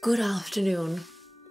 good afternoon.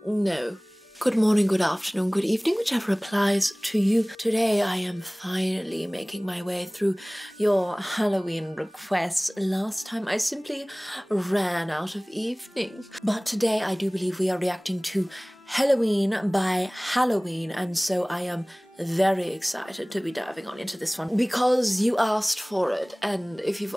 No. Good morning, good afternoon, good evening, whichever applies to you. Today I am finally making my way through your Halloween requests. Last time I simply ran out of evening. But today I do believe we are reacting to Halloween by Helloween, and so I am very excited to be diving on into this one because you asked for it and if you've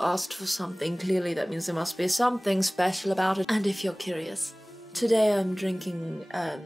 asked for something clearly that means there must be something special about it and if you're curious today i'm drinking um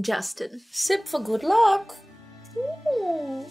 justin sip for good luck Ooh.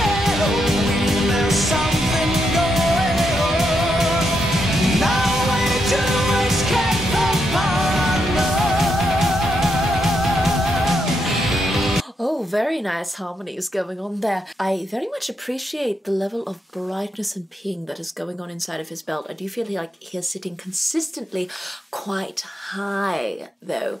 Very nice harmonies going on there. I very much appreciate the level of brightness and ping that is going on inside of his belt. I do feel like he is sitting consistently quite high, though.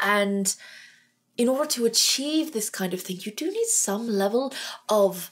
And in order to achieve this kind of thing, you do need some level of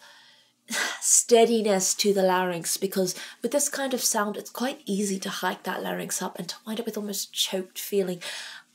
steadiness to the larynx because with this kind of sound, it's quite easy to hike that larynx up and to wind up with almost choked feeling.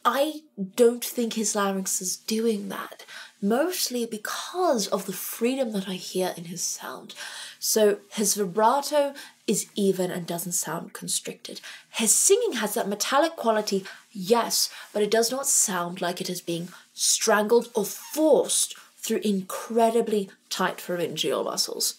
I don't think his larynx is doing that, mostly because of the freedom that I hear in his sound. So his vibrato is even and doesn't sound constricted. His singing has that metallic quality, yes, but it does not sound like it is being strangled or forced through incredibly tight pharyngeal muscles.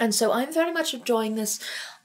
And so I'm very much enjoying this.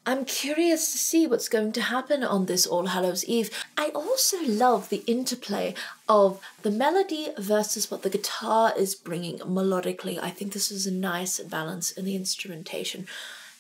I'm curious to see what's going to happen on this All Hallows Eve. I also love the interplay of the melody versus what the guitar is bringing melodically. I think this is a nice balance in the instrumentation.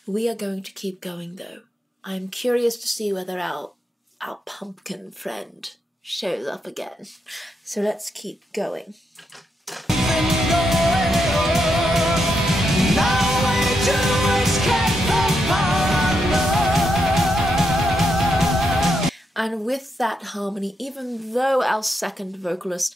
We are going to keep going though. I'm curious to see whether our our pumpkin friend shows up again. So let's keep going. And with that harmony, even though our second vocalist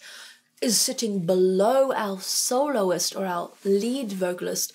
is sitting below our soloist or our lead vocalist,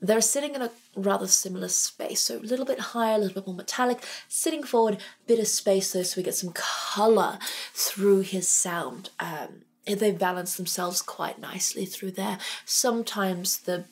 they're sitting in a rather similar space. So a little bit higher, a little bit more metallic, sitting forward, bit of space though, so we get some color through his sound. Um, they balance themselves quite nicely through there. Sometimes the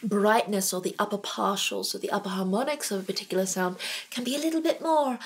brightness or the upper partials or the upper harmonics of a particular sound can be a little bit more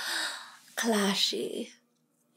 clashy.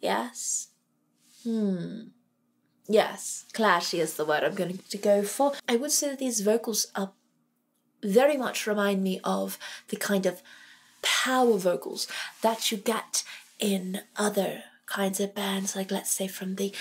Yes? Hmm. Yes, clashy is the word I'm going to go for. I would say that these vocals are very much remind me of the kind of power vocals that you get in other kinds of bands, like let's say from the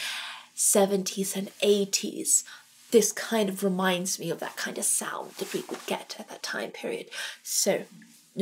70s and 80s. This kind of reminds me of that kind of sound that we would get at that time period. So,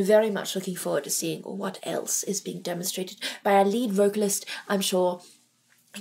very much looking forward to seeing what else is being demonstrated by our lead vocalist. I'm sure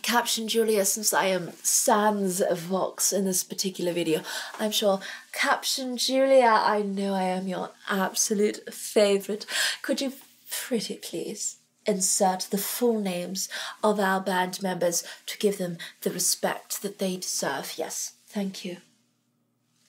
Caption Julia, since I am sans Vox in this particular video, I'm sure Caption Julia, I know I am your absolute favourite. Could you pretty please insert the full names of our band members to give them the respect that they deserve? Yes, thank you.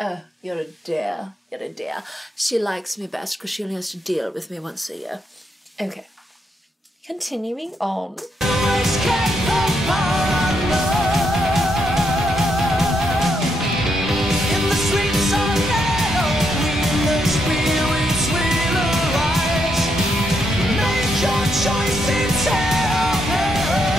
Oh, you're a dear. You're a dear. She likes me best because she only has to deal with me once a year. Okay. Continuing on.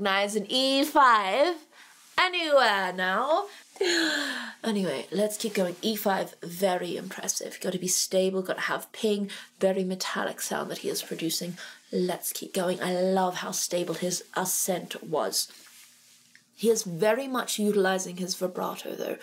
Recognize an E5 anywhere now. Anyway, let's keep going. E5, very impressive. Got to be stable, got to have ping, very metallic sound that he is producing. Let's keep going. I love how stable his ascent was. He is very much utilizing his vibrato though,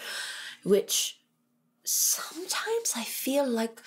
which sometimes I feel like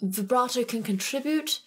vibrato can contribute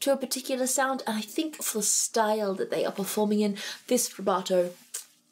to a particular sound, and I think for the style that they are performing in, this vibrato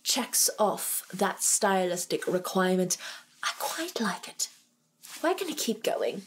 checks off that stylistic requirement. I quite like it. We're gonna keep going.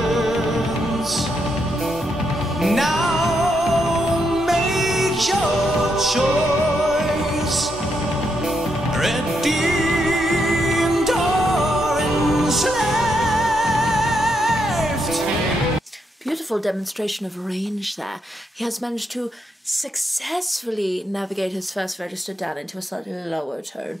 Beautiful demonstration of range there. He has managed to successfully navigate his first register down into a slightly lower tone.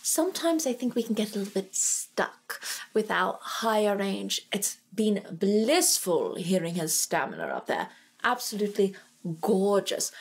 Sometimes I think we can get a little bit stuck without higher range. It's been blissful hearing his stamina up there. Absolutely gorgeous.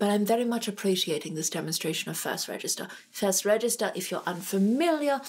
But I'm very much appreciating this demonstration of first register. First register, if you're unfamiliar,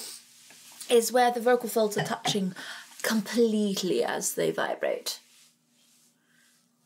is where the vocal folds are touching completely as they vibrate.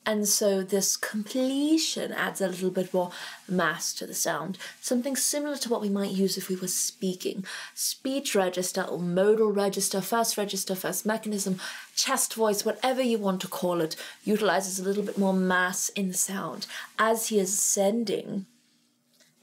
And so this completion adds a little bit more mass to the sound, something similar to what we might use if we were speaking. Speech register or modal register, first register, first mechanism, chest voice, whatever you want to call it, utilizes a little bit more mass in the sound. As he is ascending,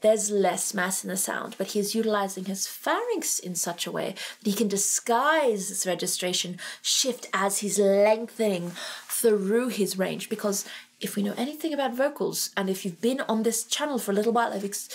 there's less mass in the sound, but he is utilizing his pharynx in such a way that he can disguise this registration shift as he's lengthening through his range. Because if we know anything about vocals, and if you've been on this channel for a little while, I've ex-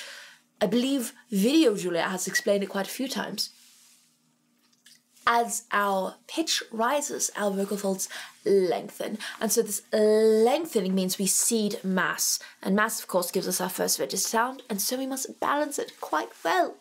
I believe Video Julia has explained it quite a few times. As our pitch rises, our vocal folds lengthen. And so this lengthening means we cede mass. And mass, of course, gives us our first register sound, and so we must balance it quite well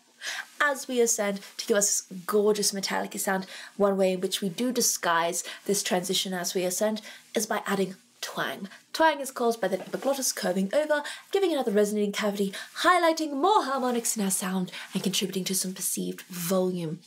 as we ascend to give us this gorgeous metallic sound. One way in which we do disguise this transition as we ascend is by adding twang. Twang is caused by the epiglottis curving over, giving another resonating cavity, highlighting more harmonics in our sound and contributing to some perceived volume.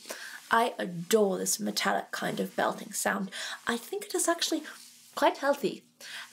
I adore this metallic kind of belting sound. I think it is actually quite healthy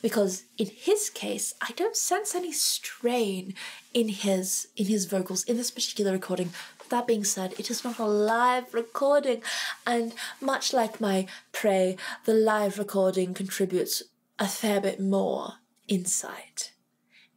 because in his case I don't sense any strain in his in his vocals in this particular recording. That being said, it is not a live recording, and much like my prey, the live recording contributes a fair bit more insight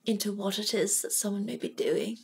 into what it is that someone may be doing.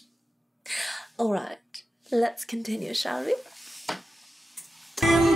Alright, let's continue, shall we?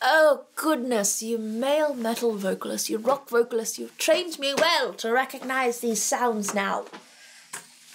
Oh goodness, you male metal vocalist, you rock vocalist, you've trained me well to recognize these sounds now.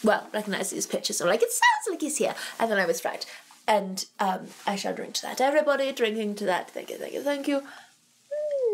Well, recognize these pitches. I'm like, it sounds like he's here. And then I was right. And um, I shall drink to that. Everybody drinking to that. Thank you, thank you, thank you.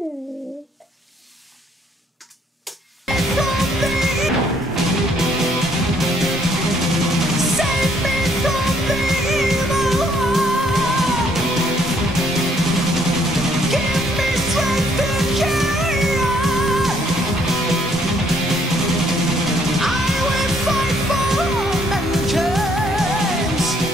Mm.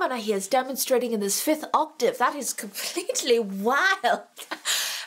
Stamina he is demonstrating in this fifth octave, that is completely wild.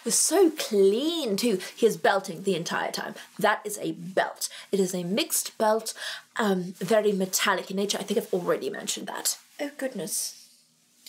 It's so clean too. He is belting the entire time. That is a belt. It is a mixed belt, um, very metallic in nature. I think I've already mentioned that. Oh goodness.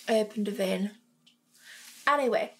I opened a vein. Anyway,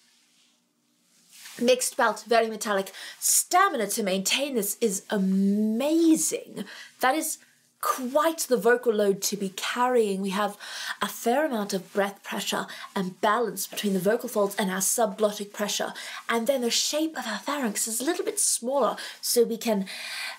mixed belt, very metallic. Stamina to maintain this is amazing. That is quite the vocal load to be carrying. We have a fair amount of breath pressure and balance between the vocal folds and our subglottic pressure. And then the shape of our pharynx is a little bit smaller, so we can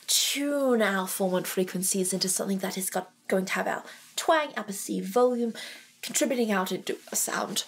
tune our formant frequencies into something that is got, going to have our twang, upper C volume, contributing out into a sound.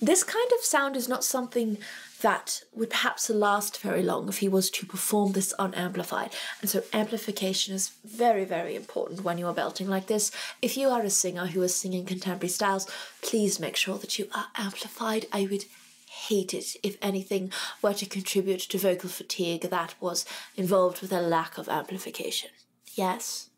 This kind of sound is not something that would perhaps last very long if he was to perform this unamplified. And so amplification is very, very important when you are belting like this. If you are a singer who is singing contemporary styles, please make sure that you are amplified. I would hate it if anything were to contribute to vocal fatigue that was involved with a lack of amplification. Yes?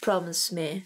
Promise me.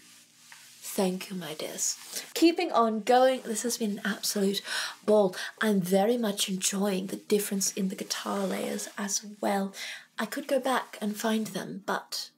Thank you, my dears. Keeping on going, this has been an absolute ball. I'm very much enjoying the difference in the guitar layers as well. I could go back and find them, but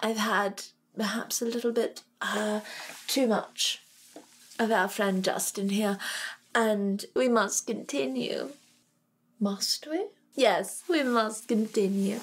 I've had perhaps a little bit uh, too much of our friend Justin here, and we must continue. Must we? Yes, we must continue.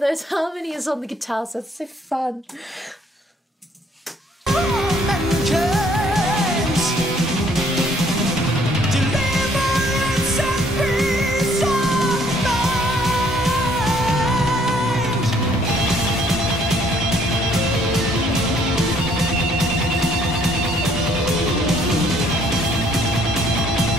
Those harmonies on the guitar, so it's so fun.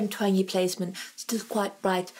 Same twangy placement, still quite bright.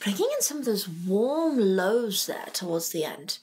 Bringing in some of those warm lows there towards the end.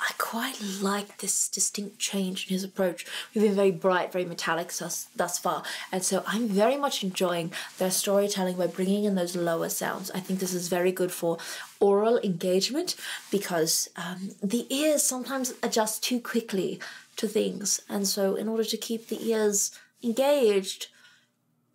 I quite like this distinct change in his approach. We've been very bright, very metallic thus, thus far, and so I'm very much enjoying their storytelling by bringing in those lower sounds. I think this is very good for aural engagement because um, the ears sometimes adjust too quickly to things, and so in order to keep the ears engaged,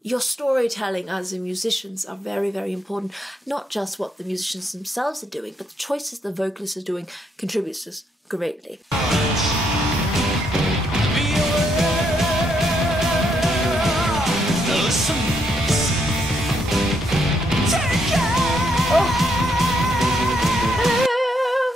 your storytelling as the musicians are very, very important. Not just what the musicians themselves are doing, but the choices the vocalist is doing contributes to this greatly.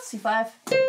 C5.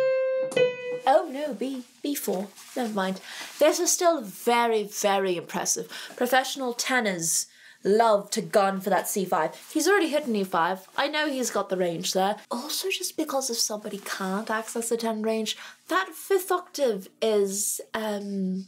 Oh no, B B4. Never mind. This is still very, very impressive. Professional tenors love to gun for that C5. He's already hit an E5. I know he's got the range there. Also, just because if somebody can't access the 10 range, that fifth octave is um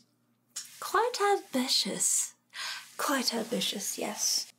quite ambitious. Quite ambitious, yes.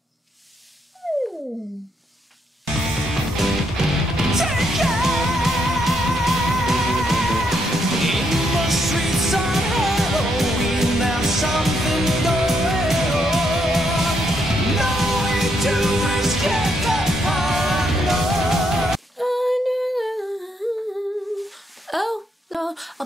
Hmm.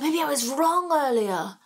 Maybe I was wrong earlier.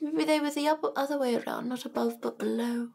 Maybe they were the other way around, not above but below.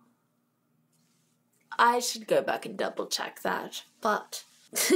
I should go back and double check that, but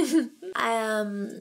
I am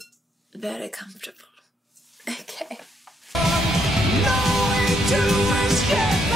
very comfortable. Okay. Okay,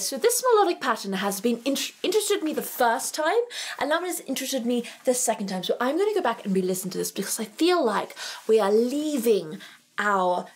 so this melodic pattern has been int- interested me the first time, and now it has interested me the second time. So I'm going to go back and re-listen to this because I feel like we are leaving our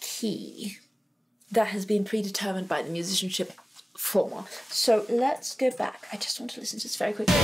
key that has been predetermined by the musicianship formula. So let's go back. I just want to listen to this very quickly.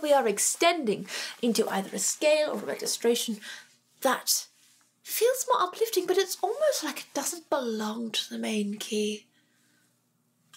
We are extending into either a scale or a registration that feels more uplifting, but it's almost like it doesn't belong to the main key.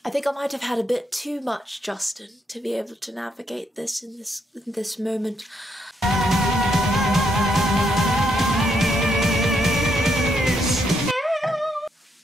I think I might have had a bit too much Justin to be able to navigate this in this in this moment.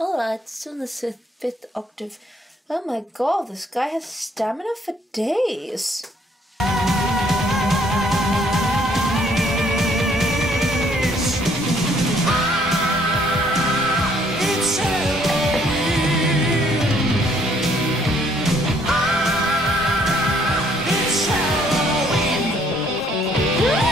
Alright, still in the fifth octave. Oh my god, this guy has stamina for days.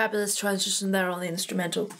Fabulous transition there on the instrumental.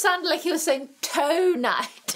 Sounded like he was saying toe night.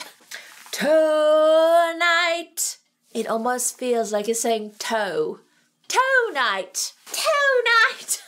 Toe night. It almost feels like he's saying toe. Toe night. Toe night.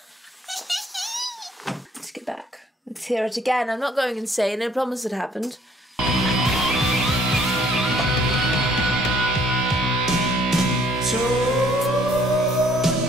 Let's get back. Let's hear it again. I'm not going insane. I promise it happened.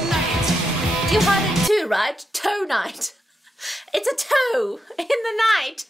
Tonight. You heard it too, right? Toe night. It's a toe in the night.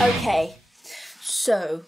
Okay, so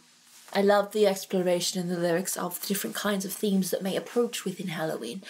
I love the exploration in the lyrics of the different kinds of themes that may approach within Halloween.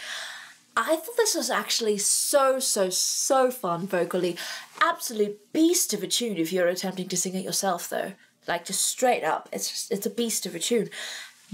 I thought this was actually so, so, so fun vocally. Absolute beast of a tune if you're attempting to sing it yourself, though. Like, just straight up, it's just, it's a beast of a tune.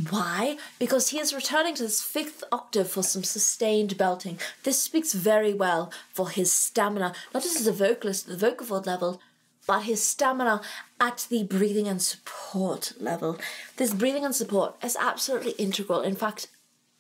Why? Because he is returning to this fifth octave for some sustained belting. This speaks very well for his stamina, not just as a vocalist at the vocal level, but his stamina at the breathing and support level. This breathing and support is absolutely integral. In fact,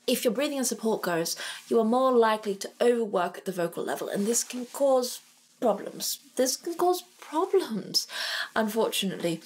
if your breathing and support goes, you are more likely to overwork at the vocal level, and this can cause problems. This can cause problems, unfortunately,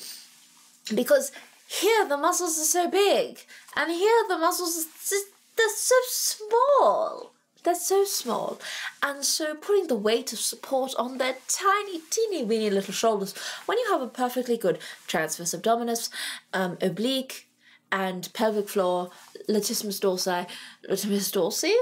because here the muscles are so big, and here the muscles are they're so small. They're so small, and so putting the weight of support on their tiny, teeny, weeny little shoulders when you have a perfectly good transverse abdominis, um, oblique, and pelvic floor, latissimus dorsi, latissimus dorsi.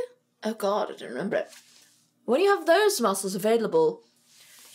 Oh God, I don't remember it. When you have those muscles available,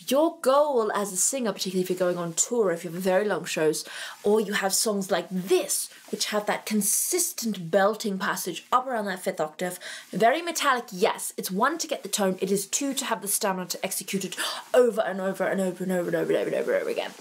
your goal as a singer, particularly if you're going on tour, if you have very long shows, or you have songs like this, which have that consistent belting passage up around that fifth octave, very metallic, yes. It's one to get the tone, it is two to have the stamina to execute it over and over and over and over and over and over and over, and over again.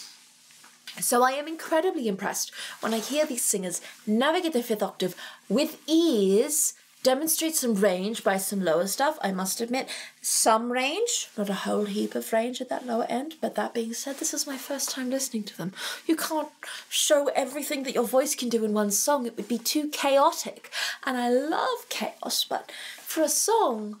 So I am incredibly impressed when I hear these singers navigate the fifth octave with ease, demonstrate some range by some lower stuff, I must admit. Some range, not a whole heap of range at that lower end, but that being said, this is my first time listening to them. You can't show everything that your voice can do in one song, it would be too chaotic. And I love chaos, but for a song,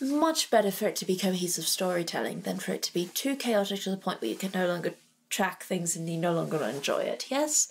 much better for it to be cohesive storytelling than for it to be too chaotic to the point where you can no longer track things and you no longer enjoy it, yes?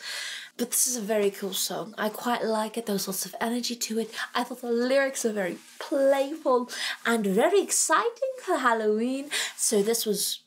But this is a very cool song. I quite like it. There's lots of energy to it. I thought the lyrics are very playful and very exciting for Halloween. So this was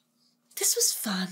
this was fun.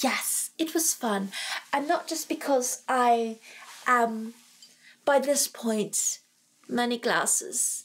Yes, it was fun. And not just because I am by this point many glasses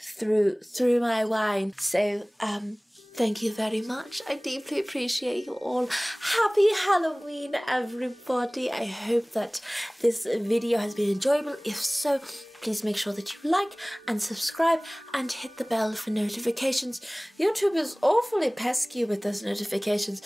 through through my wine. So um Thank you very much. I deeply appreciate you all. Happy Halloween, everybody. I hope that this video has been enjoyable. If so, please make sure that you like and subscribe and hit the bell for notifications. YouTube is awfully pesky with those notifications.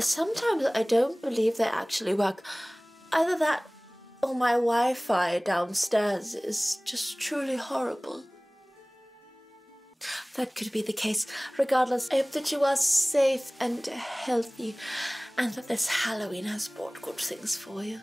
Sometimes I don't believe they actually work. Either that or my Wi Fi downstairs is just truly horrible. That could be the case. Regardless, I hope that you are safe and healthy and that this Halloween has brought good things for you.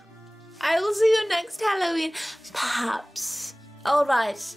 I will see you next Halloween, perhaps. Alright,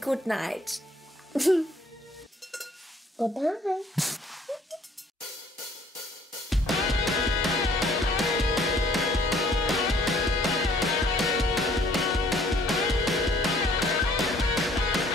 good night. Goodbye.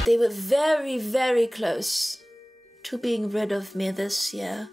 They were very, very close to being rid of me this year.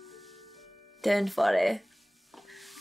Don't worry.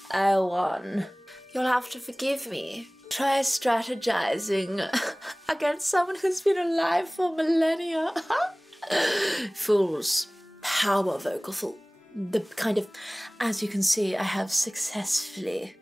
I won. You'll have to forgive me. Try strategizing against someone who's been alive for millennia. Fools. Power vocal. The kind of, as you can see, I have successfully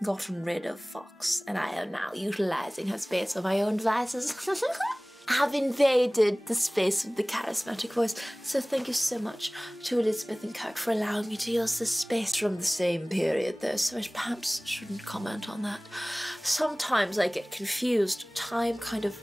gotten rid of Vox, and I am now utilizing her space for my own devices. I've invaded the space of the charismatic voice, so thank you so much to Elizabeth and Kirk for allowing me to use this space from the same period, though, so I perhaps shouldn't comment on that. Sometimes I get confused. Time kind of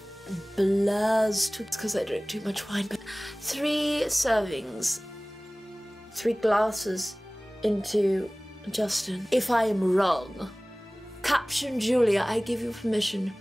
blurs to because I drink too much wine, but three servings, three glasses into Justin. If I am wrong, Caption Julia, I give you permission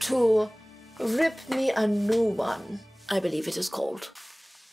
to rip me a new one. I believe it is called.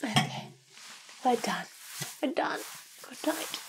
Okay, we're done. We're done. Good night.